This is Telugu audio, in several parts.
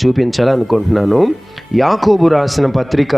చూపించాలనుకుంటున్నాను. యాకోబు రాసిన పత్రిక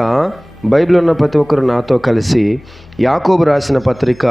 బైబిల్ ఉన్న ప్రతి ఒక్కరు నాతో కలిసి యాకోబు రాసిన పత్రిక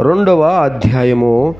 రెండవ అధ్యాయము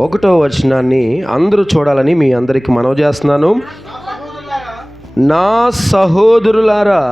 ఒకటో వచనాన్ని అందరూ చూడాలని మీ అందరికీ మనవి చేస్తున్నాను. నా సహోదరులారా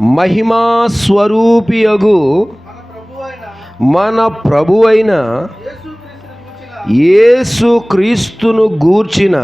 మహిమా స్వరూపియగు మన ప్రభు అయిన యేసు క్రీస్తును గూర్చిన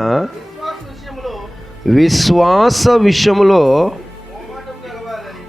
విశ్వాస విషయంలో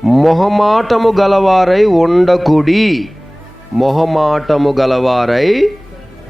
మొహమాటము గలవారై ఉండకుడి. మొహమాటము గలవారై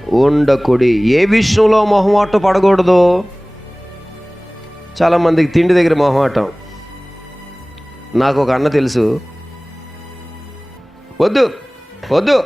ఉండకుడి. ఏ విషయంలో మొహమాట పడకూడదు? చాలామందికి తిండి దగ్గర మొహమాటం. నాకు ఒక అన్న తెలుసు. వద్దు వద్దు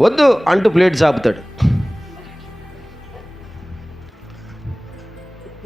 వద్దు అంటూ ప్లేట్ చాపుతాడు.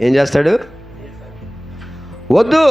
ఏం చేస్తాడు? వద్దు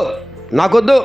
నాకొద్దు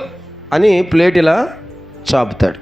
అని ప్లేట్ ఇలా చాపుతాడు.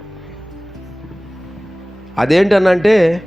అదేంటనంటే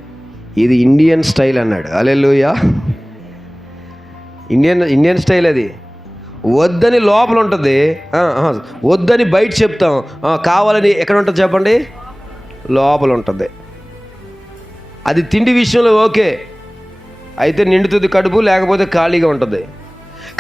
ఇది ఇండియన్ స్టైల్ అన్నాడు. అలెలుయా ఇండియన్ ఇండియన్ స్టైల్ అది. వద్దని లోపల ఉంటుంది వద్దని బయట చెప్తాం. కావాలని ఎక్కడ ఉంటుంది చెప్పండి? లోపల ఉంటుంది అది తిండి విషయంలో ఓకే. అయితే నిండుతుంది కడుపు లేకపోతే ఖాళీగా ఉంటుంది.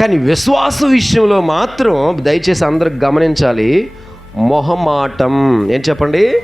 కానీ విశ్వాస విషయంలో మాత్రం దయచేసి అందరికి గమనించాలి. మొహమాటం. ఏం చెప్పండి?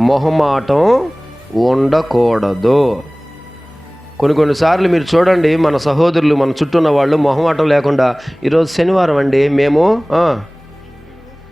మొహమాటం ఉండకూడదు. కొన్ని కొన్నిసార్లు మీరు చూడండి మన సహోదరులు మన చుట్టూ ఉన్న వాళ్ళు మొహమాటం లేకుండా ఈరోజు శనివారం అండి మేము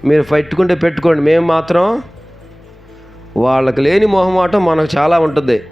మీరు పెట్టుకుంటే పెట్టుకోండి మేము మాత్రం వాళ్ళకి లేని మొహమాటం మనకు చాలా ఉంటుంది.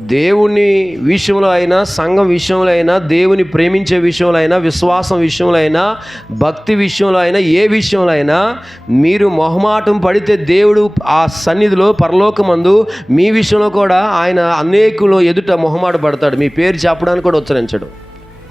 దేవుని విషయంలో అయినా సంఘం విషయంలో అయినా దేవుని ప్రేమించే విషయంలో అయినా విశ్వాసం విషయంలో అయినా భక్తి విషయంలో అయినా ఏ విషయంలో అయినా మీరు మొహమాటం పడితే దేవుడు ఆ సన్నిధిలో పరలోకమందు మీ విషయంలో కూడా ఆయన అనేకులు ఎదుట మొహమాట పడతాడు. మీ పేరు చెప్పడానికి కూడా ఉచ్చరించడు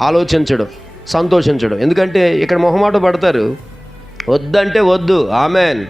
ఆలోచించడు. సంతోషించడు. ఎందుకంటే ఇక్కడ మొహమాట పడతారు. వద్దంటే వద్దు. ఆమెన్.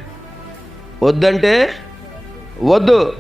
వద్దంటే వద్దు.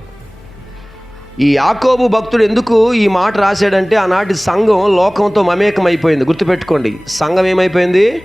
ఈ యాకోబు భక్తుడు ఎందుకు ఈ మాట రాశాడంటే ఆనాటి సంఘం లోకంతో మమేకం అయిపోయింది గుర్తుపెట్టుకోండి. సంఘం ఏమైపోయింది?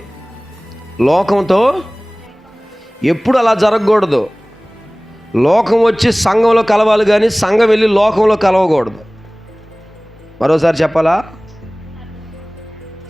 లోకంతో ఎప్పుడు అలా జరగకూడదు. లోకం వచ్చి సంఘంలో కలవాలి కానీ సంఘం వెళ్ళి లోకంలో కలవకూడదు. మరోసారి చెప్పాలా?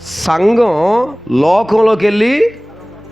సంఘం లోకంలోకి వెళ్ళి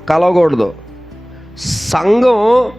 కలవకూడదు. సంఘం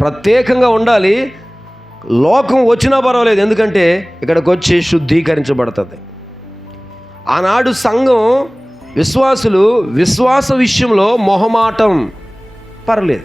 ప్రత్యేకంగా ఉండాలి. లోకం వచ్చినా పర్వాలేదు. ఎందుకంటే ఇక్కడికి వచ్చి శుద్ధీకరించబడుతుంది. ఆనాడు సంఘం విశ్వాసులు విశ్వాస విషయంలో మొహమాటం పర్వాలేదు.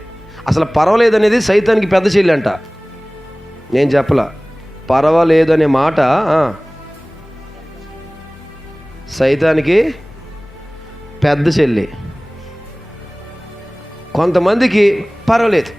అసలు పర్వాలేదు అనేది సైతానికి పెద్ద చెల్లి అంట నేను చెప్పలా. పర్వాలేదు అనే మాట సైతానికి పెద్ద చెల్లి. కొంతమందికి పర్వాలేదు.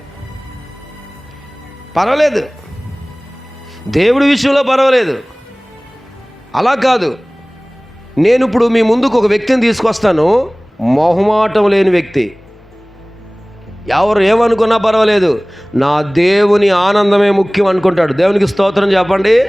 పర్వాలేదు. దేవుడి విషయంలో పర్వాలేదు. అలా కాదు. నేను ఇప్పుడు మీ ముందుకు ఒక వ్యక్తిని తీసుకొస్తాను. మొహమాటం లేని వ్యక్తి. ఎవరు ఏమనుకున్నా పర్వాలేదు. నా దేవుని ఆనందమే ముఖ్యం అనుకుంటాడు. దేవునికి స్తోత్రం చెప్పండి.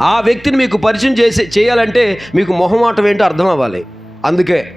ఆ వ్యక్తిని మీకు పరిచయం చేసి చేయాలంటే మీకు మొహమాటం ఏంటో అర్థం అవ్వాలి. అందుకే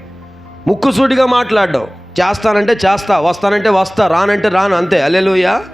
ముక్కుసూటిగా మాట్లాడడం. చేస్తానంటే చేస్తా వస్తానంటే వస్తా రానంటే రాను అంతే. అల్లెలుయ్యా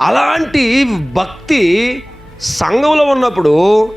అలాంటి భక్తి సంఘంలో ఉన్నప్పుడు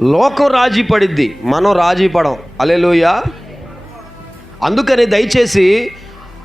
లోకం రాజీ పడిద్ది మనం రాజీ పడం. అలెలుయ అందుకని దయచేసి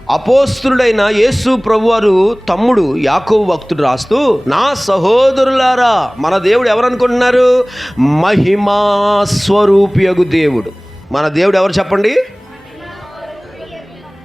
అపోస్తుడైన యేసు ప్రభువారు తమ్ముడు యాకోబు భక్తుడు రాస్తూ నా సహోదరులారా మన దేవుడు ఎవరు అనుకుంటున్నారు మహిమా స్వరూపియగు దేవుడు. మన దేవుడు ఎవరు చెప్పండి?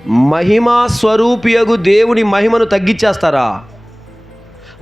మహిమా స్వరూపియగు దేవుని మహిమను తగ్గించేస్తారా?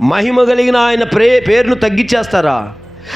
మహిమ కలిగిన ఆయన ప్రే పేరును తగ్గించేస్తారా?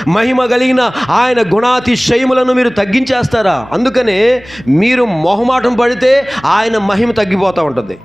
మహిమ కలిగిన ఆయన గుణాతిశయములను మీరు తగ్గించేస్తారా? అందుకనే మీరు మొహమాటం పడితే ఆయన మహిమ తగ్గిపోతూ ఉంటుంది.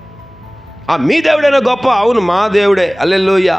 ఆ మీ దేవుడైనా గొప్ప? అవును మా దేవుడే. అల్లెల్లోయ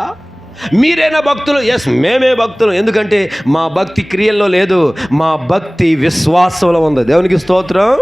మీరైనా భక్తులు? ఎస్ మేమే భక్తులు. ఎందుకంటే మా భక్తి క్రియల్లో లేదు. మా భక్తి విశ్వాసంలో ఉంది. దేవునికి స్తోత్రం.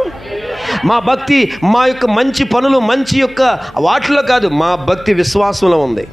మా భక్తి మా యొక్క మంచి పనులు మంచి యొక్క వాటిలో కాదు. మా భక్తి విశ్వాసంలో ఉంది.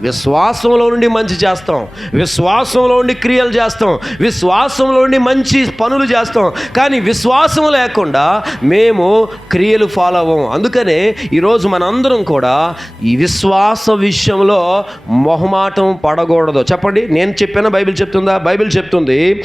విశ్వాసంలో నుండి మంచి చేస్తాం. విశ్వాసంలో నుండి క్రియలు చేస్తాం. విశ్వాసంలో నుండి మంచి పనులు చేస్తాం. కానీ విశ్వాసం లేకుండా మేము క్రియలు ఫాలో అవ్వం. అందుకనే ఈరోజు మనందరం కూడా ఈ విశ్వాస విషయంలో మొహమాటం పడకూడదు. చెప్పండి నేను చెప్పిన? బైబిల్ చెప్తుందా? బైబిల్ చెప్తుంది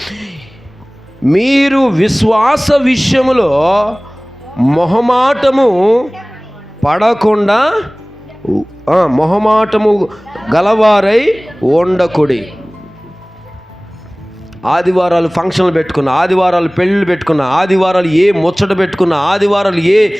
మీరు విశ్వాస విషయంలో మొహమాటము పడకుండా మొహమాటము గలవారై ఉండకుడి ఆదివారాలు ఫంక్షన్లు పెట్టుకున్న ఆదివారాలు పెళ్ళిళ్ళు పెట్టుకున్న ఆదివారాలు ఏ ముచ్చట పెట్టుకున్న ఆదివారాలు ఏ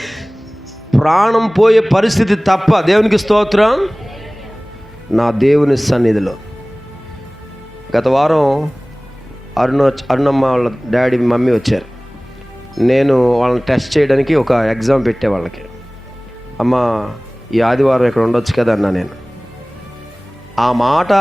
ప్రాణం పోయే పరిస్థితి తప్ప దేవునికి స్తోత్రం? నా దేవుని సన్నిధిలో. గత వారం అరుణ అరుణమ్మ వాళ్ళ డాడీ మమ్మీ వచ్చారు. నేను వాళ్ళని టెస్ట్ చేయడానికి ఒక ఎగ్జామ్ పెట్టే వాళ్ళకి. అమ్మ ఈ ఆదివారం ఇక్కడ ఉండొచ్చు కదా అన్నా నేను. ఆ మాట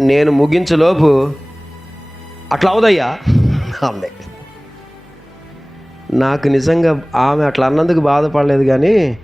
నేను ముగించలోపు అట్లా అవదయ్యా? అంది. నాకు నిజంగా ఆమె అట్లా అన్నందుకు బాధపడలేదు కానీ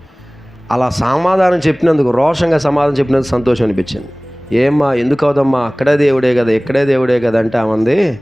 అలా సమాధానం చెప్పినందుకు రోషంగా సమాధానం చెప్పినందుకు సంతోషం అనిపించింది. ఏమ్మా ఎందుకు అవుదమ్మా? అక్కడే దేవుడే కదా ఇక్కడే దేవుడే కదా అంటే ఆమంది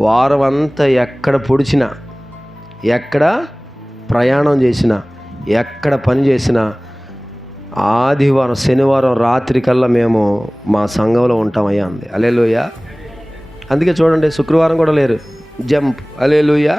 వారం అంతా ఎక్కడ పొడిచినా ఎక్కడ ప్రయాణం చేసినా ఎక్కడ పని చేసినా ఆదివారం శనివారం రాత్రి కల్లా మేము మా సంఘంలో ఉంటామయ్యా అంది. అలేలుయ అందుకే చూడండి శుక్రవారం కూడా లేరు. జంప్. అలేలుయ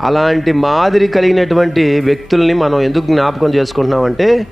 అలాంటి మాదిరి కలిగినటువంటి వ్యక్తుల్ని మనం ఎందుకు జ్ఞాపకం చేసుకుంటున్నామంటే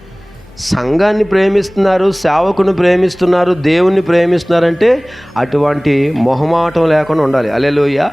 సంఘాన్ని ప్రేమిస్తున్నారు సేవకుని ప్రేమిస్తున్నారు దేవుణ్ణి ప్రేమిస్తున్నారంటే అటువంటి మొహమాటం లేకుండా ఉండాలి. అలెలుయ్య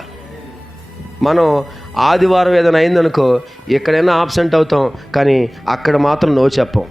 మనం ఆదివారం ఏదైనా అయిందనుకో ఎక్కడైనా ఆబ్సెంట్ అవుతాం కానీ అక్కడ మాత్రం నో చెప్పం.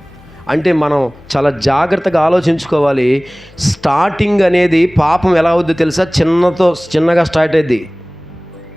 అంటే మనం చాలా జాగ్రత్తగా ఆలోచించుకోవాలి. స్టార్టింగ్ అనేది పాపం ఎలా అవుద్దో తెలుసా? చిన్నతో చిన్నగా స్టార్ట్ అయ్యింది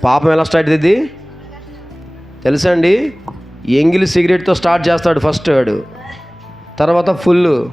పాపం ఎలా స్టార్ట్ అయ్యింది తెలుసా అండి? ఎంగిలి సిగరెట్తో స్టార్ట్ చేస్తాడు ఫస్ట్ వాడు. తర్వాత ఫుల్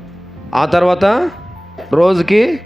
ఆ తర్వాత రోజుకి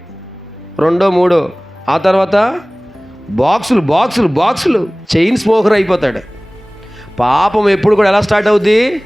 రెండో మూడో. ఆ తర్వాత బాక్సులు బాక్సులు బాక్సులు. చైన్ స్మోకర్ అయిపోతాడు. పాపం ఎప్పుడు కూడా ఎలా స్టార్ట్ అవుద్ది?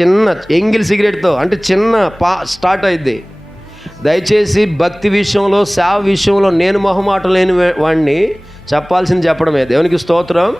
చిన్న ఎంగిల్ సిగరెట్తో అంటే చిన్న పా స్టార్ట్ అయింది దయచేసి భక్తి విషయంలో సేవ విషయంలో నేను మొహమాటం లేని వాడిని చెప్పాల్సింది చెప్పడమే. దేవునికి స్తోత్రం.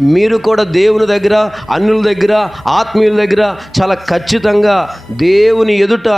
మీరు కూడా దేవుని దగ్గర అన్యుల దగ్గర ఆత్మీయుల దగ్గర చాలా ఖచ్చితంగా దేవుని ఎదుట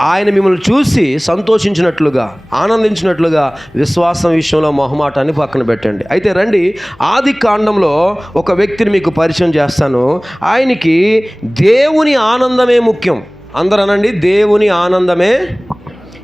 ఆయన మిమ్మల్ని చూసి సంతోషించినట్లుగా ఆనందించినట్లుగా విశ్వాసం విషయంలో మొహమాటాన్ని పక్కన పెట్టండి. అయితే రండి ఆది కాండంలో ఒక వ్యక్తిని మీకు పరిచయం చేస్తాను. ఆయనకి దేవుని ఆనందమే ముఖ్యం. అందరూ అనండి దేవుని ఆనందమే.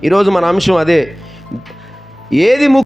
ఈరోజు మన అంశం అదే. ఏది ముఖ్యం